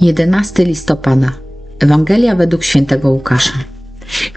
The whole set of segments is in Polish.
11 listopada. Ewangelia według świętego Łukasza.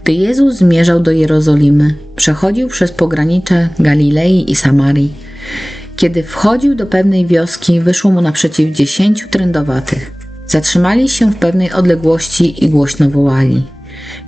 Gdy Jezus zmierzał do Jerozolimy, przechodził przez pogranicze Galilei i Samarii. Kiedy wchodził do pewnej wioski, wyszło mu naprzeciw dziesięciu trędowatych. Zatrzymali się w pewnej odległości i głośno wołali: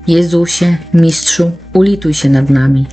Jezusie, mistrzu, ulituj się nad nami.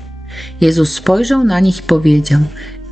Jezus spojrzał na nich i powiedział: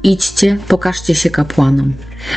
Idźcie, pokażcie się kapłanom.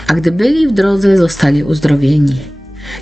A gdy byli w drodze, zostali uzdrowieni.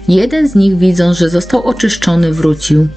Jeden z nich, widząc, że został oczyszczony, wrócił.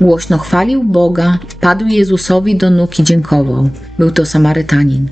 Głośno chwalił Boga, padł Jezusowi do nóg i dziękował. Był to Samarytanin.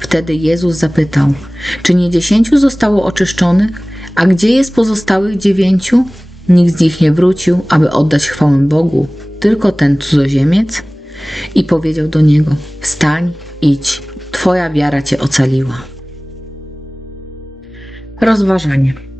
Wtedy Jezus zapytał: Czy nie dziesięciu zostało oczyszczonych? A gdzie jest pozostałych dziewięciu? Nikt z nich nie wrócił, aby oddać chwałę Bogu, tylko ten cudzoziemiec. I powiedział do niego: Wstań, idź, twoja wiara cię ocaliła. Rozważanie.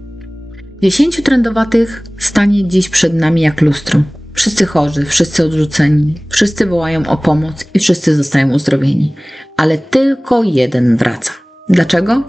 Dziesięciu trędowatych stanie dziś przed nami jak lustro. Wszyscy chorzy, wszyscy odrzuceni, wszyscy wołają o pomoc i wszyscy zostają uzdrowieni. Ale tylko jeden wraca. Dlaczego?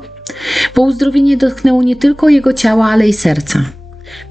Bo uzdrowienie dotknęło nie tylko jego ciała, ale i serca.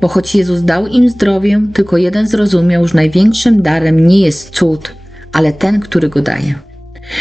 Bo choć Jezus dał im zdrowie, tylko jeden zrozumiał, że największym darem nie jest cud, ale ten, który go daje.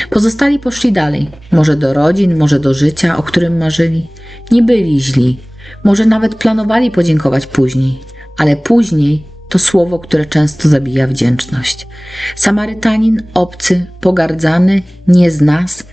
Pozostali poszli dalej, może do rodzin, może do życia, o którym marzyli. Nie byli źli, może nawet planowali podziękować później, ale później to słowo, które często zabija wdzięczność. Samarytanin, obcy, pogardzany, nie z nas,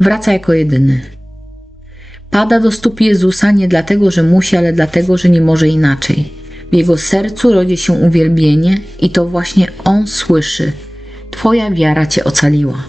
wraca jako jedyny. Pada do stóp Jezusa nie dlatego, że musi, ale dlatego, że nie może inaczej. W jego sercu rodzi się uwielbienie i to właśnie on słyszy: Twoja wiara cię ocaliła.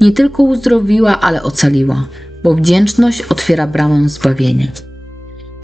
Nie tylko uzdrowiła, ale ocaliła, bo wdzięczność otwiera bramę zbawienia.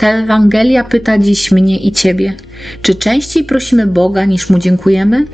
Ta Ewangelia pyta dziś mnie i Ciebie, czy częściej prosimy Boga niż Mu dziękujemy?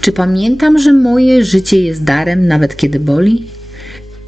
Czy pamiętam, że moje życie jest darem, nawet kiedy boli?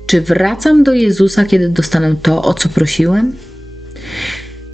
Czy wracam do Jezusa, kiedy dostanę to, o co prosiłem?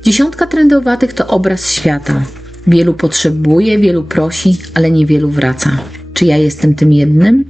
Dziesiątka trędowatych to obraz świata. Wielu potrzebuje, wielu prosi, ale niewielu wraca. Czy ja jestem tym jednym?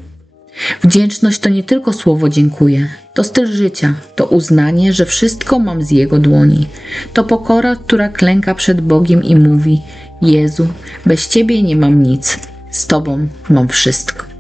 Wdzięczność to nie tylko słowo dziękuję, to styl życia, to uznanie, że wszystko mam z Jego dłoni. To pokora, która klęka przed Bogiem i mówi: Jezu, bez Ciebie nie mam nic, z Tobą mam wszystko.